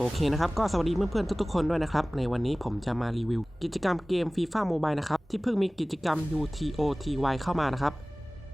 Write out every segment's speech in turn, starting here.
โอเคนะครับ ก็สวัสดีเพื่อนๆทุกๆคนด้วยนะครับ ในวันนี้ผมจะมารีวิว กิจกรรมเกม FIFA Mobile นะครับ ที่เพิ่งมีกิจกรรม UTOTY เข้ามานะครับ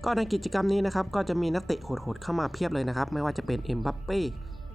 ก็ในกิจกรรมนี้นะครับ ก็จะมีนักเตะโหดๆเข้ามาเพียบเลยนะครับ ไม่ว่าจะเป็นเอ็มบัปเป้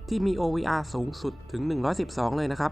ที่มี OVR สูงสุดถึง 112 เลยนะครับ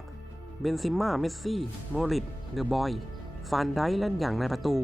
เบนซิม่า เมสซี่ โมริตเดอะบอยฟันไดเล่นอย่างในประตู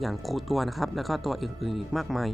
อย่างคูตัวนะครับ แล้วก็ตัวอื่นๆอีกมากมาย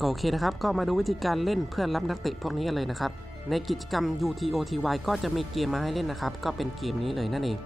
ก็โอเคนะครับ ก็มาดูวิธีการเล่นเพื่อรับนักเตะพวกนี้กันเลยนะครับ ในกิจกรรม UTOTY ก็จะมีเกมมาให้เล่นนะครับ ก็เป็นเกมนี้เลยนั่นเอง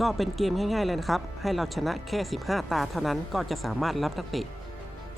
ก็เป็นเกมง่ายๆเลยนะครับ ให้เราชนะแค่ 15 ตาเท่านั้นก็จะสามารถรับนักเตะ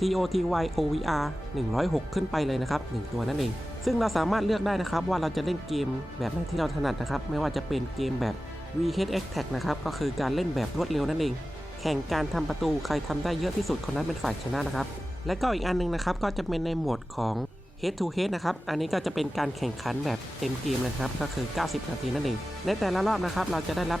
TOTY OVR 106 ขึ้นไปเลยนะครับ 1 ตัวนั่นเอง ซึ่งเราสามารถเลือกได้นะครับว่าเราจะเล่นเกมแบบไหนที่เราถนัดนะครับ ไม่ว่าจะเป็นเกมแบบ VHX Tag นะครับ ก็คือการเล่นแบบรวดเร็วนั่นเอง แข่งการทำประตูใครทำได้เยอะที่สุดคนนั้นเป็นฝ่ายชนะนะครับ และก็อีกอันหนึงนะครับก็จะเป็นในหมวดของ Head to Head นะครับ อันนี้ก็จะเป็นการแข่งขันแบบเต็มเกมเลยครับ ก็คือ 90 นาทีนั่นเอง ในแต่ละรอบนะครับ เราจะได้รับ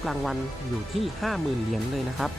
รางวัลอยู่ที่ 50,000 เหรียญเลยนะครับ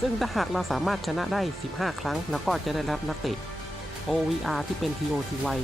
ซึ่งถ้าหากเราสามารถชนะได้ 15 ครั้ง แล้วก็จะได้รับนักเตะ OVR ที่เป็น TOTY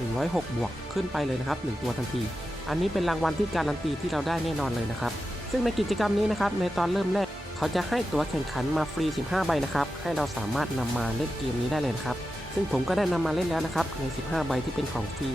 106 บวกขึ้นไปเลยนะครับ 1 ตัวทันที อันนี้เป็นรางวัลที่การันตีที่เราได้แน่นอนเลยนะครับ ซึ่งในกิจกรรมนี้นะครับ ในตอนเริ่มแรก เขาจะให้ตัวแข่งขันมาฟรี 15 ใบนะครับ ให้เราสามารถนำมาเล่นเกมนี้ได้เลยนะครับ ซึ่งผมก็ได้นำมาเล่นแล้วนะครับใน 15 ใบที่เป็นของฟรี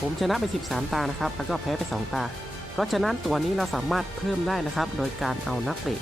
ผมชนะไป 13 ตานะครับแล้วก็แพ้ไป 2 ตา เพราะฉะนั้นตัวนี้เราสามารถเพิ่มได้นะครับ โดยการเอานักเตะ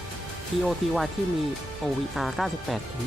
TOTY ที่มี OVR 98ถึง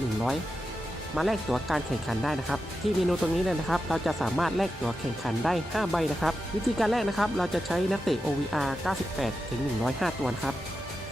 100 มาแลกตั๋วการแข่งขันได้นะครับ ที่เมนูตรงนี้เลยนะครับ เราจะสามารถแลกตั๋วแข่งขันได้ 5 ใบนะครับ วิธีการแลกนะครับ เราจะใช้นักเตะ OVR 98ถึง105 ตัวนะครับ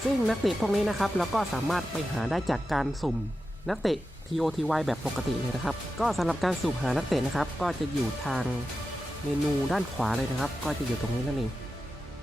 ซึ่งนักเตะพวกนี้นะครับ เราก็สามารถไปหาได้จากการสุ่มนักเตะ TOTY แบบปกติเลยนะครับ ก็สำหรับการสุ่มหานักเตะนะครับ ก็จะอยู่ทางเมนูด้านขวาเลยนะครับ ก็จะอยู่ตรงนี้นั่นเอง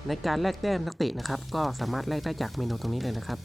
ในการแลกแต้มนักเตะนะครับ ก็สามารถแลกได้จากเมนูตรงนี้เลยนะครับ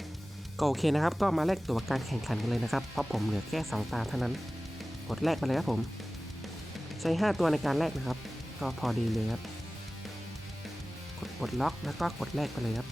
ก็โอเคนะครับ ก็มาแลกตัวการแข่งขันกันเลยนะครับ เพราะผมเหลือแค่ 2 ตาเท่านั้น กดแลกไปเลยครับผม ใช้ 5 ตัวในการแลกนะครับ ก็พอดีเลยครับ กดปลดล็อกแล้วก็กดแลกไปเลยครับ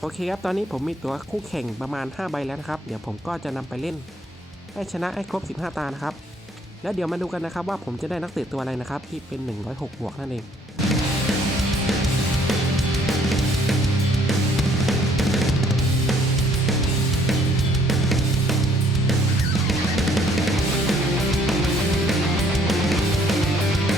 โอเคครับ ตอนนี้ผมมีตัวคู่แข่งประมาณ 5 ใบแล้วนะครับ เดี๋ยวผมก็จะนำไปเล่นให้ชนะให้ครบ 15 ตานะครับ แล้วเดี๋ยวมาดูกันนะครับว่าผมจะได้นักเตะตัวอะไรนะครับที่เป็น 106 บวกนั่นเอง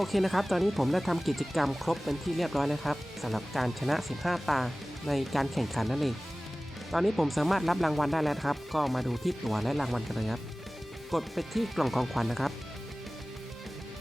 โอเคนะครับ ตอนนี้ผมได้ทำกิจกรรมครบเป็นที่เรียบร้อยแล้วครับสำหรับการชนะ 15 ตาในการแข่งขันนั่นเอง ตอนนี้ผมสามารถรับรางวัลได้แล้วครับ ก็มาดูที่ตั๋วและรางวัลกันเลยครับ กดไปที่กล่องของขวัญนะครับ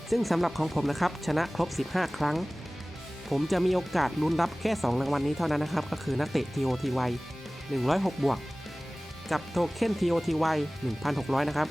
ซึ่งสำหรับของผมนะครับชนะครบ 15 ครั้ง ผมจะมีโอกาสลุ้นรับแค่ 2 รางวัลนี้เท่านั้นนะครับ ก็คือนักเตะ TOTY 106 บวก กับโทเค็น TOTY 1,600 นะครับ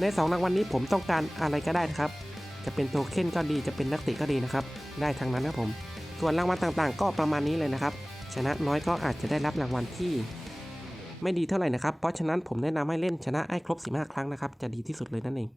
ใน 2 รางวัลนี้ผมต้องการอะไรก็ได้นะครับ จะเป็นโทเค็นก็ดีจะเป็นนักเตะก็ดีนะครับ ได้ทั้งนั้นครับผม ส่วนรางวัลต่างๆ ก็ประมาณนี้เลยนะครับ ชนะน้อยก็อาจจะได้รับรางวัลที่ ไม่ดีเท่าไหร่นะครับ เพราะฉะนั้นผมแนะนำให้เล่นชนะให้ครบ 15 ครั้งนะครับ จะดีที่สุดเลยนั่นเอง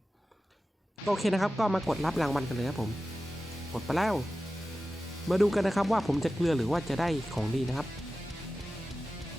โอเคนะครับ ก็มากดรับรางวัลกันเลยครับผม กดไปแล้ว มาดูกันนะครับว่าผมจะเกลือหรือว่าจะได้ของดีนะครับ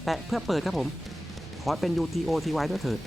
แตะเพื่อเปิดครับผม ขอเป็น UTOTY ด้วยเถิด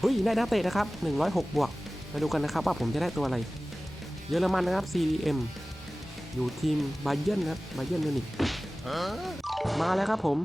เฮ้ยได้นักเตะนะครับ 106 บวก มาดูกันนะครับว่าผมจะได้ตัวอะไร เยอรมันนะครับ CDM อยู่ทีมบาเยิร์นนะครับบาเยิร์นมิวนิกมาแล้วครับผม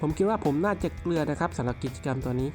ผมคิดว่าผมน่าจะเกลือนะครับสำหรับกิจกรรมตัวนี้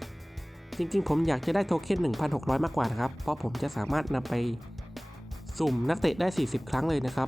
จริงๆ ผมอยากจะได้โทเค็น1,600 มากกว่านะครับ เพราะผมจะสามารถนำไปสุ่มนักเตะได้ 40 ครั้งเลยนะครับ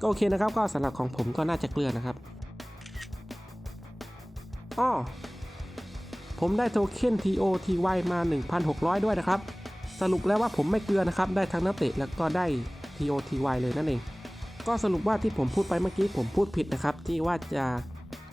ก็โอเคนะครับ ก็สำหรับของผมก็น่าจะเกลือนะครับอ้อผมได้โทเค็น TOTY มา 1,600 ด้วยนะครับ สรุปแล้วว่าผมไม่เกลือนะครับ ได้ทั้งนักเตะแล้วก็ได้ TOTY เลยนั่นเอง ก็สรุปว่าที่ผมพูดไปเมื่อกี้ผมพูดผิดนะครับ ที่ว่าจะ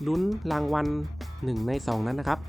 ลุ้นรางวัล 1 ใน 2 นั้นนะครับ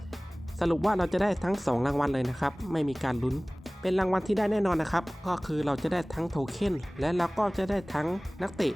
สรุปว่าเราจะได้ทั้ง 2 รางวัลเลยนะครับ ไม่มีการลุ้น เป็นรางวัลที่ได้แน่นอนนะครับ ก็คือเราจะได้ทั้งโทเค็นและเราก็จะได้ทั้งนักเตะ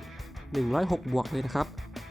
106 บวกเลยนะครับ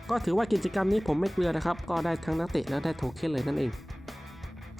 ก็ถือว่ากิจกรรมนี้ผมไม่เกลือนะครับ ก็ได้ทั้งนักเตะและได้โทเค็นเลยนั่นเอง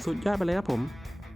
สุดยอดไปเลยครับผม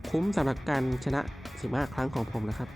คุ้มสำหรับการชนะ 15 ครั้งของผมนะครับ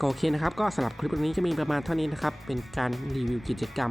ก็โอเคนะครับ ก็สำหรับคลิปวันนี้จะมีประมาณเท่านี้นะครับ เป็นการรีวิวกิจกรรม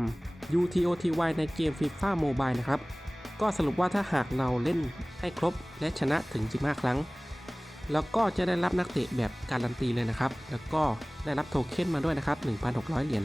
UTOTY ในเกม FIFA Mobile นะครับ ก็สรุปว่าถ้าหากเราเล่นให้ครบและชนะถึง 15 ครั้ง แล้วก็จะได้รับนักเตะแบบการันตีเลยนะครับ แล้วก็ได้รับโทเค็นมาด้วยนะครับ 1,600 เหรียญ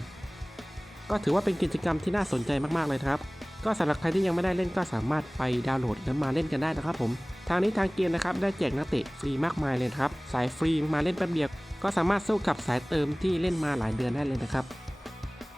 ก็ถือว่าเป็นกิจกรรมที่น่าสนใจมากๆเลยครับ ก็สำหรับใครที่ยังไม่ได้เล่นก็สามารถไปดาวน์โหลดแล้วมาเล่นกันได้นะครับผม ทางนี้ทางเกมนะครับได้แจกนักเตะฟรีมากมายเลยครับ สายฟรีมาเล่นแป๊บเดียว ก็สามารถสู้กับสายเติมที่เล่นมาหลายเดือนได้เลยนะครับ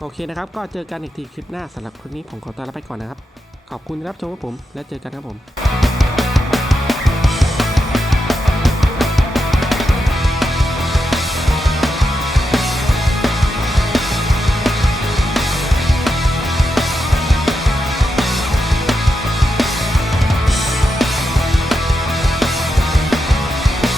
โอเคนะครับ ก็เจอกันอีกทีคลิปหน้าสำหรับคลิปนี้ผมขอตัวลาไปก่อนนะครับ ขอบคุณที่รับชมครับผม และเจอกันครับผม